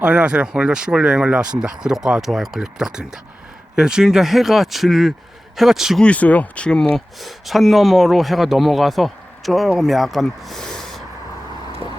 안녕하세요. 오늘도 시골 여행을 나왔습니다. 구독과 좋아요 클릭 부탁드립니다. 예, 지금 이제 해가 질, 해가 지고 있어요. 지금 뭐 산 너머로 해가 넘어가서 조금 약간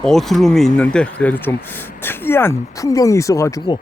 어스름이 있는데 그래도 좀 특이한 풍경이 있어가지고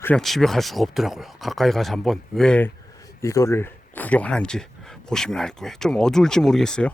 그냥 집에 갈 수가 없더라고요. 가까이 가서 한번 왜 이거를 구경하는지 보시면 알 거예요. 좀 어두울지 모르겠어요.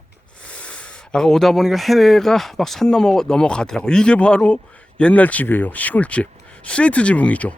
아까 오다 보니까 해가 막 산 넘어 넘어가더라고. 이게 바로 옛날 집이에요. 시골집. 스웨트 지붕이죠.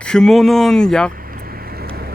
규모는 약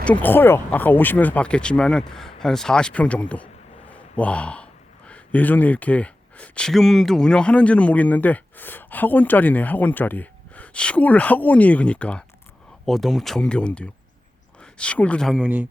좀 커요. 아까 오시면서 봤겠지만은 한 40평 정도. 와. 예전에 이렇게 지금도 운영하는지는 모르겠는데 학원짜리네, 학원짜리. 시골 학원이 그러니까 어 너무 정겨운데요. 시골도 당연히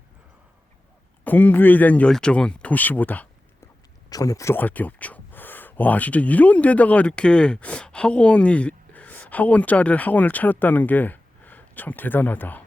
공부에 대한 열정은 도시보다 전혀 부족할 게 없죠. 와, 진짜 이런 데다가 이렇게 학원이, 학원짜리 학원을 차렸다는 게 참 대단하다.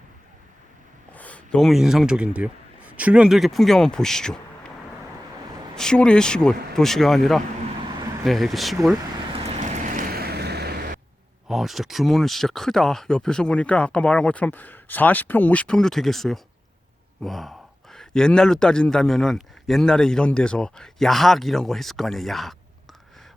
너무 인상적인데요. 주변도 이렇게 풍경 한번 보시죠. 시골이에요, 시골. 도시가 아니라, 네, 이렇게 시골. 아, 진짜 규모는 진짜 크다. 옆에서 보니까 아까 말한 것처럼 40평, 50평도 되겠어요. 와. 옛날로 따진다면은 옛날에 이런 데서 야학 이런 거 했을 거 아니에요, 야학.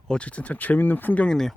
어쨌든 참 재밌는 풍경이네요.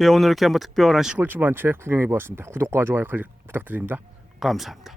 예, 오늘 이렇게 한번 특별한 시골집 한 채 구경해 보았습니다. 구독과 좋아요 클릭 부탁드립니다. 감사합니다.